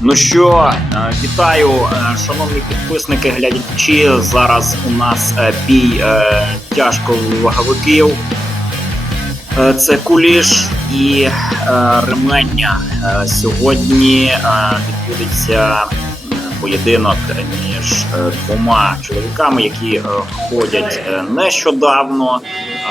Ну що, е, вітаю, е, шановні підписники, глядачі. Зараз у нас е, бій тяжко ваговиків. Це куліш і ремення. Сьогодні відбудеться поєдинок між двома чоловіками, які ходять нещодавно,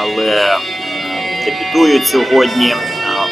але дебютують сьогодні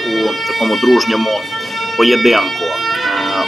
у такому дружньому поєдинку.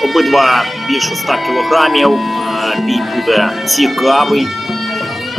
Обидва більше 100 кілограмів. Е, Бій буде цікавий.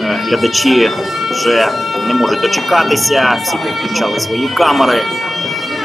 Е, Глядачі вже не можуть дочекатися. Всі підключали свої камери.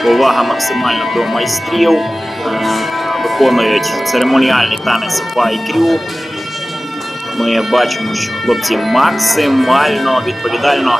Повага максимально до майстрів. Е, Виконують церемоніальний танець пайкрю. Ми бачимо, що хлопці максимально відповідально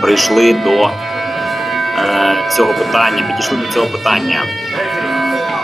прийшли до цього питання, підійшли до цього питання.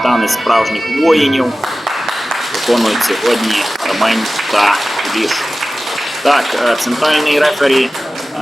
Танець справжніх воїнів виконують сьогодні ремень та куліш. Так, е, центральний рефері е,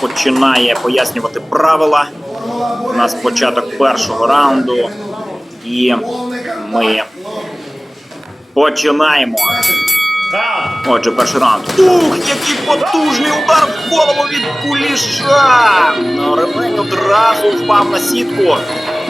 починає пояснювати правила. У нас початок першого раунду, і ми починаємо. Отже, перший раунд. Ух, який потужний удар в голову від куліша! Ну, Ремень одразу впав на сітку.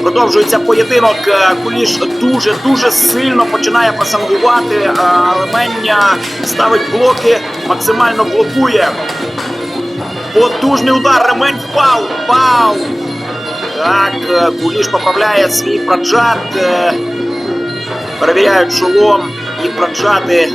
Продовжується поєдинок. Е, Куліш дуже дуже сильно починає пресингувати. е, ставить блоки, максимально блокує. Потужний удар. Ремень впав. Впав. Так, е, Куліш поправляє свій праджат. Перевіряють шолом і праджати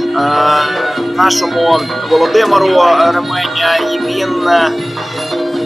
нашому Володимиру Ременя, і він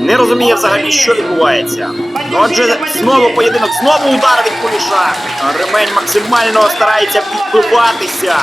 не розуміє взагалі, що відбувається. Ну, Отже, знову поєдинок, знову удар від Куліша. Ремень максимально старається відбиватися.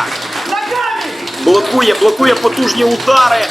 Блокує, блокує потужні удари.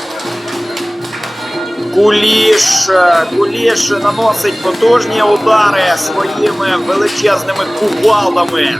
Куліш, е, Куліш наносить потужні удари своїми величезними кувалдами.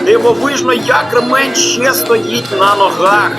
Дивовижно, як ремень ще стоїть на ногах.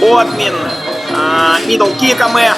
Обмін мідл-кіками,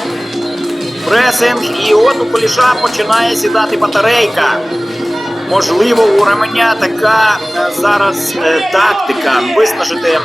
пресинг, і от у Куліша починає сідати батарейка. Можливо, у ременя така е, зараз е, тактика виснажити е,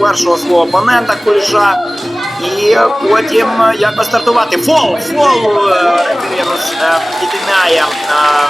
першого свого опонента Куліша і потім якось стартувати. Фол! Фол! е,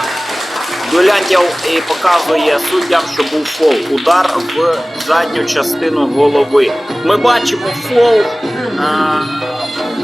дуелянтів і показує суддям, що був фол. Удар в задню частину голови. Ми бачимо фол.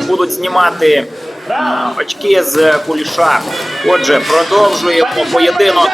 Будуть знімати очки з куліша. Отже, продовжуємо поєдинок.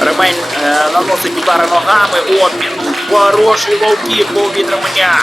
Ремень е, наносить удари ногами. Обмін. Хороший лоу-кік був ременя.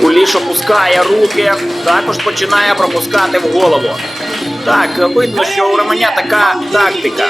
Куліш опускає руки, також починає пропускати в голову. Так, видно, що у Ременя така тактика.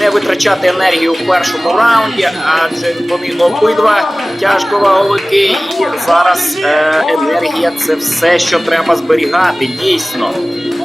Не витрачати енергію в першому раунді, адже вони обидва тяжко ваговики, і зараз е, енергія це все, що треба зберігати. Дійсно.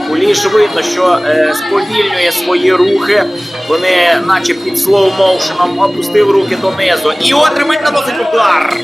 Куліш видно, що е, сповільнює свої рухи. Вони, наче під слоу-моушеном, опустив руки донизу. І от Ремень наносить удар.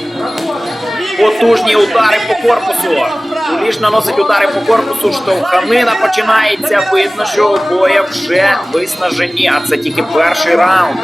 Потужні удари по корпусу. Куліш наносить удари по корпусу, штовханина починається. Видно, що обоє вже виснажені, а це тільки перший раунд.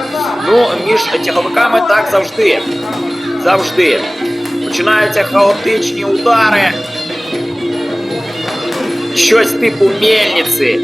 Ну, між тяговиками так завжди. Завжди. Починаються хаотичні удари. Щось типу мельниці.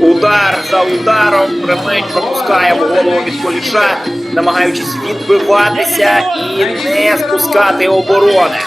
Удар за ударом ремень пропускає в голову від коліша, намагаючись відбиватися і не спускати оборони.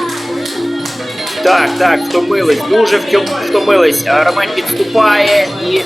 Так, так, втомились, дуже втомились. А Ремень відступає і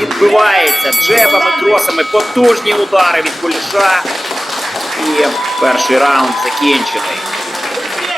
відбивається джебами, кросами, потужні удари від коліша. І перший раунд закінчений.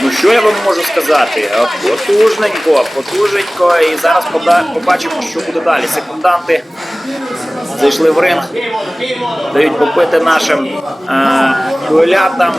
Ну що я вам можу сказати? Потужненько, потужненько. І зараз побачимо, що буде далі. Секунданти зайшли в ринг, дають попити нашим е, дуелятам.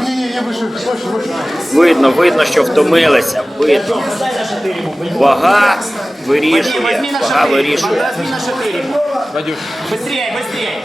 Видно, видно, що втомилися. Видно. Вага вирішує. Вага вирішує. Быстрее, быстрее!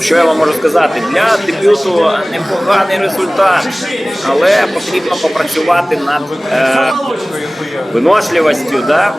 Що я вам можу сказати? Для дебюту непоганий результат, але потрібно попрацювати над е, виношливістю. Да?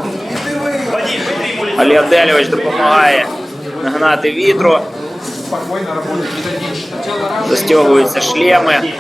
Вадим, быстрее, Аліадельович допомагає нагнати вітру. Застягуються шлеми.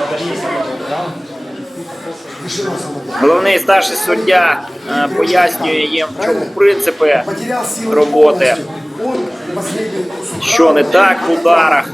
Головний старший суддя е, пояснює їм, в чому принципи Потерял силу роботи, полностью. Он последний кусок. що не так в ударах.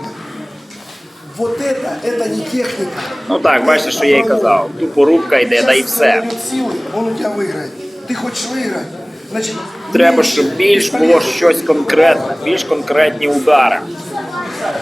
Вот это, это не техника. Ну так, бачите, що я й казав. Тупо рубка йде, да і все. Сейчас силы, он у тебя выиграет. Ты хочешь выиграть, значит... Треба, щоб більш було щось конкретне, більш конкретні удари.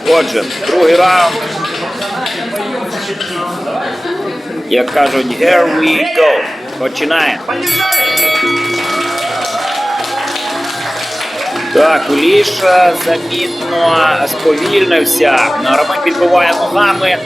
Отже, другий раунд. Як кажуть, here we go. Починаємо. Так, Куліш е, замітно сповільнився. Роман підбиває ногами.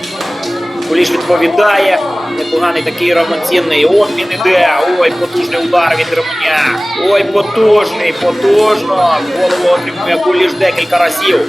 Куліш відповідає. Непоганий такий равноцінний обмін іде. Ой, потужний удар від ремня. Ой, потужний, потужно. Голову отримує Куліш декілька разів.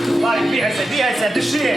Бігайся, бігайся, диши!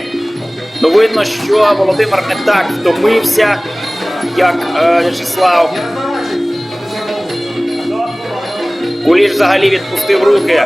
Ну, видно, що Володимир не так втомився, як В'ячеслав. Куліш взагалі відпустив руки.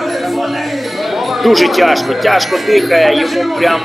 Дуже тяжко, тяжко дихає, йому прям,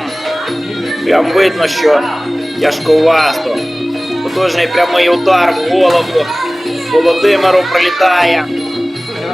прям видно, що тяжковасто. Потужний прямий удар в голову. Володимиру прилітає.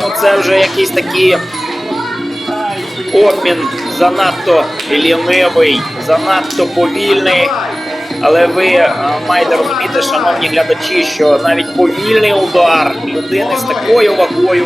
Ну, це вже якийсь такий обмін занадто лінивий, занадто повільний. Але ви е, маєте розуміти, шановні глядачі, що навіть повільний удар людини з такою вагою,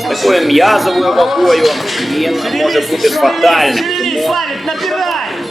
з такою м'язовою вагою, він може бути фатальним.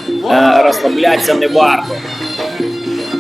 Тому е, розслаблятися не варто.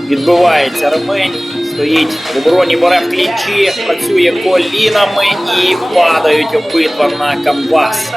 Відбивається ремень, стоїть в обороні, бере в клінчі, працює колінами і падають обидва на канвас.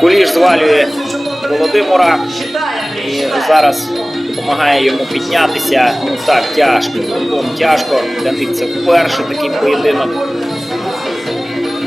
Куліш звалює Володимира і зараз допомагає йому піднятися. Ну так, тяжко. Тяжко. Для них це вперше такий поєдинок.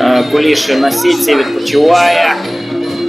Е, Куліш на сітці відпочиває.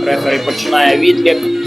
Рефері починає відлік.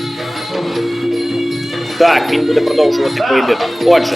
Так, він буде продовжувати поєдинок. Отже.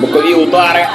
Бокові удари.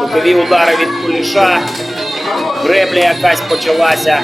Бокові удари від Куліша. Гребля якась почалася.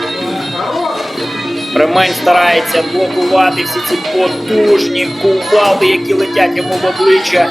Ремень старається блокувати всі ці потужні кувалди, які летять йому в обличчя,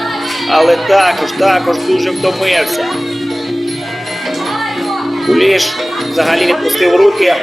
але також, також дуже втомився. Куліш взагалі відпустив руки.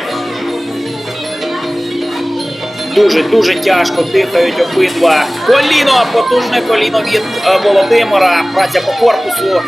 Дуже дуже тяжко дихають обидва. Коліно, потужне коліно від е, Володимира. Праця по корпусу.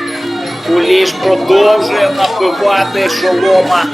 Куліш продовжує напивати шолома.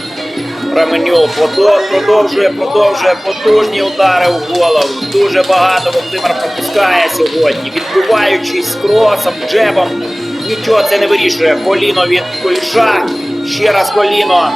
Подо- продовжує, продовжує потужні удари в голову. Дуже багато Володимир пропускає сьогодні, відбиваючись кросом, джебом. Нічого це не вирішує. Коліно від Куліша. Ще раз коліно.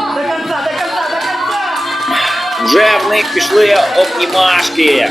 Вже в них пішли обнімашки.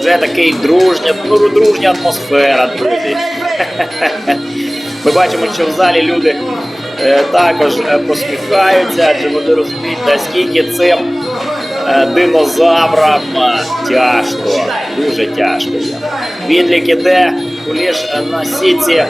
Вже такий дружня, ну, дружня атмосфера, друзі. Ми бачимо, що в залі люди е, також е, посміхаються, адже вони розуміють, наскільки цим е, динозаврам тяжко, дуже тяжко. Відлік іде, куліш на сіці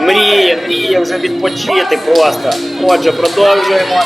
мріє, мріє вже відпочити просто. Отже, продовжуємо.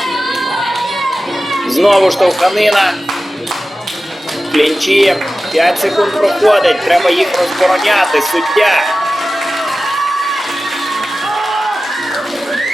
Знову штовханина. Клінчі. 5 секунд проходить. Треба їх розбороняти. Суддя.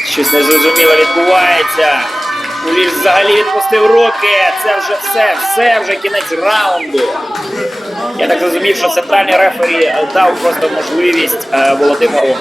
Щось незрозуміло відбувається. Куліш взагалі відпустив руки. Це вже все, все вже кінець раунду. Я так зрозумів, що центральний рефері дав просто можливість е, Володимиру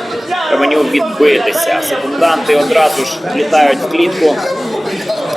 Романю відбитися. Секунданти одразу ж влітають в клітку.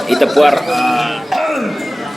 І тепер е,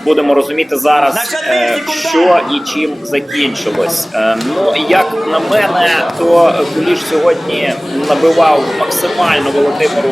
будемо розуміти зараз, е, що і чим закінчилось. Е, ну, як на мене, то Куліш сьогодні набивав максимально Володимиру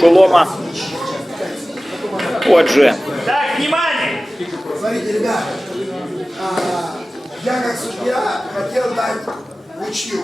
шолома. Отже, Так, внимание! Смотрите, ребят, а, я как судья хотел дать ничью.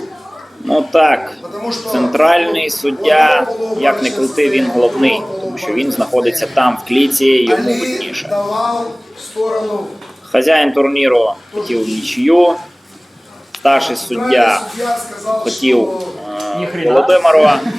ну так, Потому что центральний суддя, як не крути, він головний, тому що він знаходиться там в кліці, йому Али видніше. давал в сторону. Хазяїн турніру хотів нічию, старший суддя Центральный судья сказал, хотів что е, Володимиру.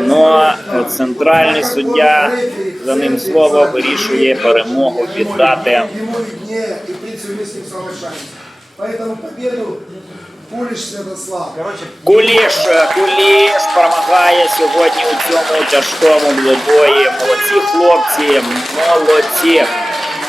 Ну а центральний суддя за ним слово вирішує перемогу віддати. Ему виднее и принципу мы с ним соглашаемся. Поэтому победу Кулиш Святослав. Куліш, е, Куліш перемагає сьогодні у цьому тяжкому двобої. Молодці хлопці, молодці.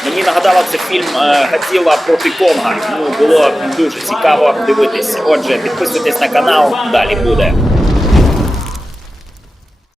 Мені нагадало це фільм е, Гаділа проти Конга. Ну було дуже цікаво дивитися. Отже, підписуйтесь на канал, далі буде.